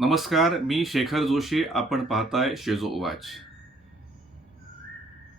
नमस्कार मी शेखर जोशी आपण पाहताय शेजो उवाच.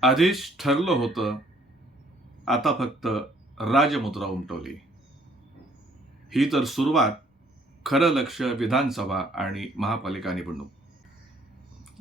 आधीच ठरलं होतं आता फक्त राजमुद्रा उमटवली. ही तर सुरुवात खरं लक्ष विधानसभा आणि महापालिका निवडणूक.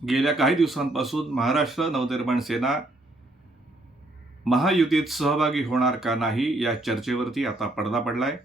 गेल्या काही दिवसांपासून महाराष्ट्र नवनिर्माण सेना महायुतीत सहभागी होणार का नाही या चर्चेवरती आता पडदा पडलाय.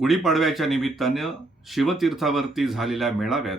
गुढीपाडव्याच्या निमित्तानं शिवतीर्थावरती झालेल्या मेळाव्यात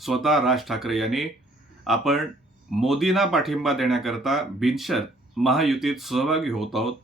स्वतः राज ठाकरे यांनी आपण मोदींना पाठिंबा देण्याकरता बिनशर्त महायुतीत सहभागी होत आहोत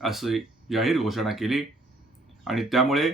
अशी जाहीर घोषणा केली. आणि त्यामुळे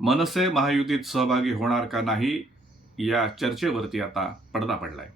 मनसे महायुतीत सहभागी होणार का नाही या चर्चेवरती आता पडदा पडलाय.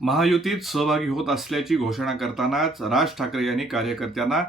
महायुतीत सहभागी होत असल्याची घोषणा करतानाच राज ठाकरे यांनी कार्यकर्त्यांना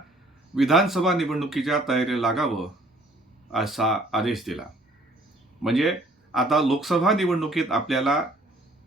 विधानसभा निवडणुकीच्या तयारीला लागावं असा आदेश दिला. म्हणजे आता लोकसभा निवडणुकीत आपल्याला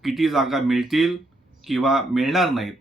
किती जागा मिळतील किंवा मिळणार नाहीत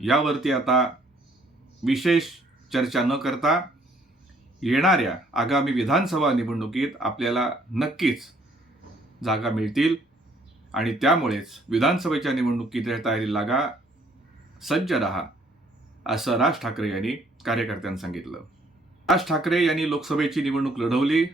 यावरती आता विशेष चर्चा न करता येणाऱ्या आगामी विधानसभा निवडणुकीत आपल्याला नक्कीच जागा मिळतील आणि त्यामुळेच विधानसभेच्या निवडणुकीच्या तयारी लागा सज्ज रहा असं राज ठाकरे यांनी कार्यकर्त्यांना सांगितलं. राज ठाकरे यांनी लोकसभेची निवडणूक लढवली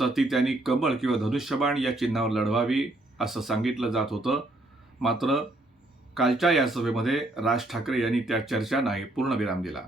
तर ती त्यांनी कमळ किंवा धनुष्यबाण या चिन्हावर लढवावी असं सांगितलं जात होतं. मात्र कालच्या या सभेमध्ये राज ठाकरे यांनी त्या चर्चांनाही पूर्णविराम दिला.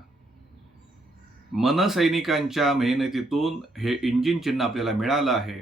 मनसैनिकांच्या मेहनतीतून हे इंजिन चिन्ह आपल्याला मिळालं आहे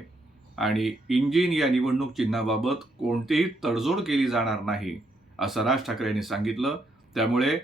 आणि इंजिन या निवडणूक चिन्हाबाबत कोणतीही तडजोड केली जाणार नाही असं राज ठाकरे यांनी सांगितलं. त्यामुळे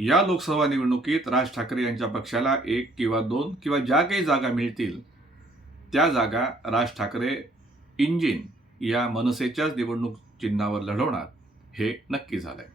या लोकसभा निवडणुकीत राज ठाकरे यांच्या पक्षाला एक किंवा दोन किंवा ज्या काही जागा मिळतील त्या जागा राज ठाकरे इंजिन या मनसेच्याच निवडणूक चिन्हावर लढवणार हे नक्की झालंय.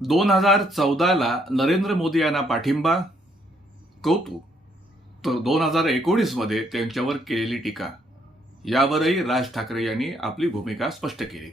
दोन हजार चौदाला नरेंद्र मोदी यांना पाठिंबा कौतुक तर दोन हजार एकोणीसमध्ये त्यांच्यावर केलेली टीका यावरही राज ठाकरे यांनी आपली भूमिका स्पष्ट केली.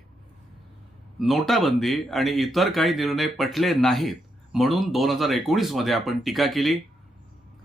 नोटाबंदी आणि इतर काही निर्णय पटले नाहीत म्हणून दोन हजार एकोणीसमध्ये आपण टीका केली.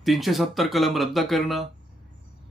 तीनशे सत्तर कलम रद्द करणं.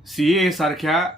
सी ए सारख्या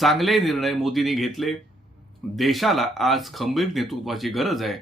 चांगले निर्णय मोदींनी घेतले. देशाला आज खंबीर नेतृत्वाची गरज आहे.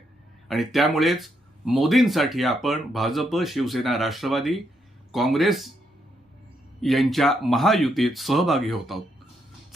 आणि त्यामुळेच मोदींसाठी आपण भाजप शिवसेना राष्ट्रवादी काँग्रेस यांच्या महायुतीत सहभागी होत आहोत.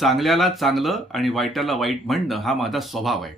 चांगल्याला चांगलं आणि वाईटाला वाईट म्हणणं हा माझा स्वभाव आहे.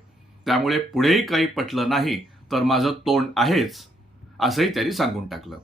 त्यामुळे पुढेही काही पटलं नाही तर माझं तोंड आहेच. असंही त्यांनी सांगून टाकलं.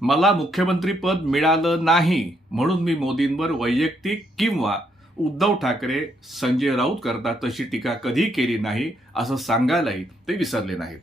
मला मुख्यमंत्रीपद मिळालं नाही म्हणून मी मोदींवर वैयक्तिक किंवा उद्धव ठाकरे संजय राऊत करता तशी टीका कधी केली नाही असं सांगायलाही ते विसरले नाहीत.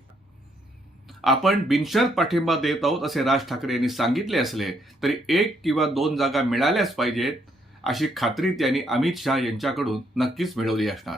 आपण बिनशर्त पाठिंबा देत आहोत असे राज ठाकरे यांनी सांगितले असले तरी एक किंवा दोन जागा मिळाल्याच पाहिजेत अशी खात्री त्यांनी अमित शहा यांच्याकडून नक्कीच मिळवली असणार.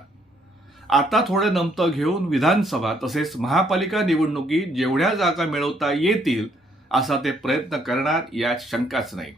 आता थोडं नमतं घेऊन विधानसभा तसेच महापालिका निवडणुकीत जेवढ्या जागा मिळवता येतील असा ते प्रयत्न करणार यात शंकाच नाही.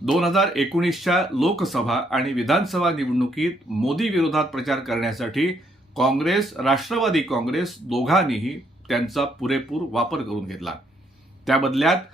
दोन हजार एकोणीसच्या लोकसभा आणि विधानसभा निवडणुकीत मोदी विरोधात प्रचार करण्यासाठी काँग्रेस राष्ट्रवादी काँग्रेस दोघांनीही त्यांचा पुरेपूर वापर करून घेतला. त्या बदल्यात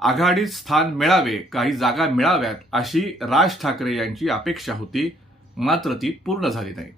आघाडीत स्थान मिळावे काही जागा मिळाव्यात अशी राज ठाकरे यांची अपेक्षा होती मात्र ती पूर्ण झाली नाही.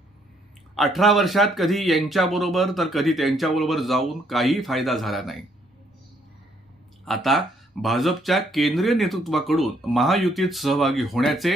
अठरा वर्षात कधी यांच्याबरोबर तर कधी त्यांच्याबरोबर जाऊन काही फायदा झाला नाही. आता भाजपच्या केंद्रीय नेतृत्वाकडून महायुतीत सहभागी होण्याचे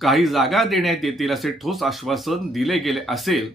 काही जागा देण्यात येतील असे ठोस आश्वासन दिले गेले असेल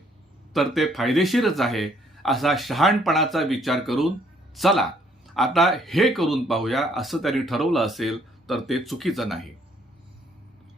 तर ते फायदेशीरच आहे असा शहाणपणाचा विचार करून चला आता हे करून पाहूया असं त्यांनी ठरवलं असेल तर ते चुकीचं नाही.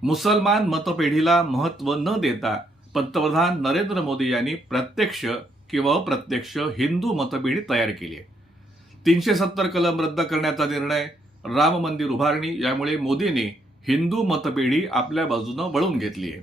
मुसलमान मतपेढीला महत्त्व न देता पंतप्रधान नरेंद्र मोदी यांनी प्रत्यक्ष किंवा अप्रत्यक्ष हिंदू मतपेढी तयार केली. आहे तीनशे सत्तर कलम रद्द करण्याचा निर्णय राम मंदिर उभारणी यामुळे मोदींनी हिंदू मतपेढी आपल्या बाजूनं वळून घेतली आहे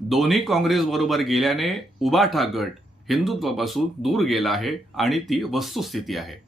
दोन्ही काँग्रेस बरोबर गेल्याने उबाठा गट हिंदुत्वापासून दूर गेला आहे आणि ती वस्तुस्थिती आहे.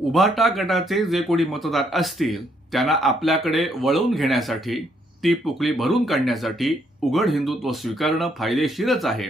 उभाटा गटाचे जे कोणी मतदार असतील त्यांना आपल्याकडे वळवून घेण्यासाठी ती पुकळी भरून काढण्यासाठी उघड हिंदुत्व स्वीकारणं फायदेशीरच आहे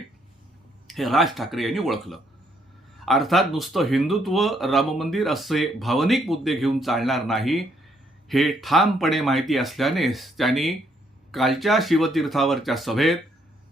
हे राज ठाकरे यांनी ओळखलं. अर्थात नुसतं हिंदुत्व राम मंदिर असे भावनिक मुद्दे घेऊन चालणार नाही हे ठामपणे माहिती असल्यानेच त्यांनी कालच्या शिवतीर्थावरच्या सभेत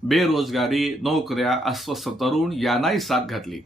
बेरोजगारी नोकऱ्या अस्वस्थ तरुण यांनाही साथ घातली.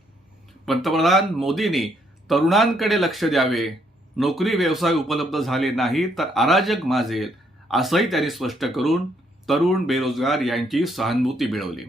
पंतप्रधान मोदींनी तरुणांकडे लक्ष द्यावे नोकरी व्यवसाय उपलब्ध झाले नाही तर अराजक माजेल असंही त्यांनी स्पष्ट करून तरुण बेरोजगार यांची सहानुभूती मिळवली.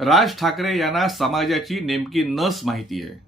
राज ठाकरे यांना समाजाची नेमकी नस माहिती आहे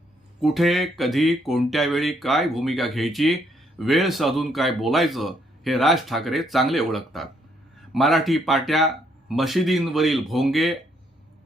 कुठे कधी कोणत्या वेळी काय भूमिका घ्यायची वेळ साधून काय बोलायचं हे राज ठाकरे चांगले ओळखतात. मराठी पाट्या मशिदींवरील भोंगे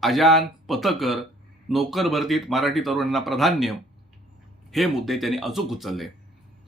अजान पथकर नोकर भरतीत मराठी तरुणांना प्राधान्य हे मुद्दे त्यांनी अचूक उचलले.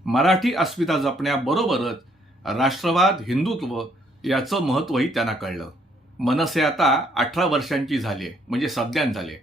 मराठी अस्मिता जपण्याबरोबरच राष्ट्रवाद हिंदुत्व याचं महत्त्वही त्यांना कळलं. मनसे आता अठरा वर्षांची झाली आहे म्हणजे सध्यान झाले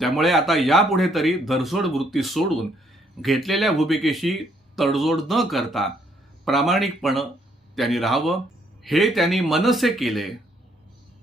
त्यामुळे आता यापुढे तरी धरसोड वृत्ती सोडून घेतलेल्या भूमिकेशी तडजोड न करता प्रामाणिकपणं त्यांनी राहावं. हे त्यांनी मनसे केले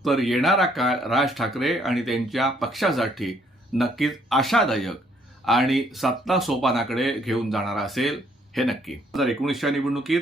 तर येणारा काळ राज ठाकरे आणि त्यांच्या पक्षासाठी नक्कीच आशादायक आणि सत्ता सोपानाकडे घेऊन जाणारा असेल हे नक्की. तर एकोणीसच्या निवडणुकीत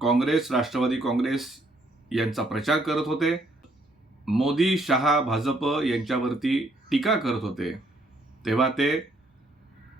काँग्रेस राष्ट्रवादी काँग्रेस यांचा प्रचार करत होते. मोदी शहा भाजप यांच्यावरती टीका करत होते. तेव्हा ते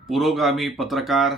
पुरोगामी पत्रकार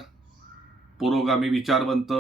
पुरोगामी विचारवंत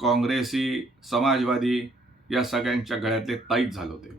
काँग्रेसी समाजवादी या सगळ्यांच्या गळ्यातले ताईत झाले होते.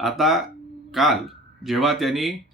आता काल जेव्हा त्यांनी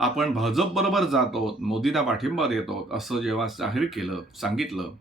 आपण भाजपबरोबर जातो मोदींना पाठिंबा देतो असं जेव्हा जाहीर केलं सांगितलं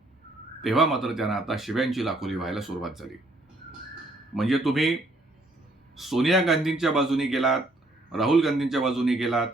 तेव्हा मात्र त्यांना आता शिव्यांची लाखोली व्हायला सुरुवात झाली. म्हणजे तुम्ही सोनिया गांधींच्या बाजूने गेलात राहुल गांधींच्या बाजूने गेलात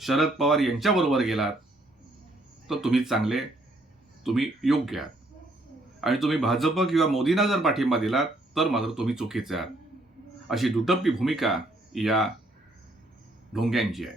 शरद पवार यांच्याबरोबर गेलात तर तुम्ही चांगले तुम्ही योग्य आहात. आणि तुम्ही भाजप किंवा मोदींना जर पाठिंबा दिलात तर मात्र तुम्ही चुकीचे आहात. अशी दुटप्पी भूमिका या ढोंग्यांची आहे.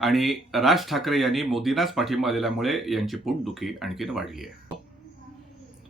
आणि राज ठाकरे यांनी मोदींनाच पाठिंबा दिल्यामुळे यांची पोटदुखी आणखीन वाढली आहे.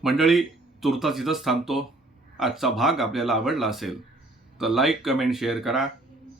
मंडळी तुर्तास इथंच थांबतो. आजचा भाग आपल्याला आवडला असेल तर लाईक कमेंट शेअर करा.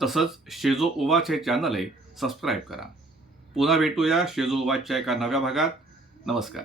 तसंच शेजो उवाच हे चॅनल आहे सबस्क्राईब करा. पुन्हा भेटूया शेजो ओवाच्या एका नव्या भागात. नमस्कार.